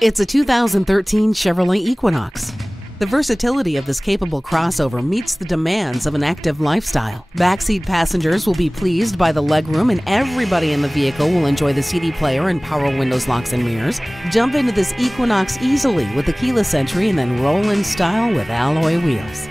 It's a 2013 Chevrolet Equinox. The versatility of this capable crossover meets the demands of an active lifestyle. Backseat passengers will be pleased by the legroom, and everybody in the vehicle will enjoy the CD player and power windows, locks, and mirrors. Jump into this Equinox easily with the keyless entry and then roll in style with alloy wheels.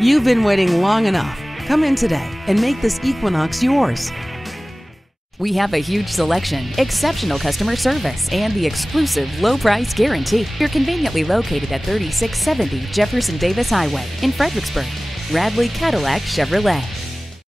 You've been waiting long enough. Come in today and make this Equinox yours. We have a huge selection, exceptional customer service, and the exclusive low price guarantee. You're conveniently located at 3670 Jefferson Davis Highway in Fredericksburg. Radley Cadillac Chevrolet.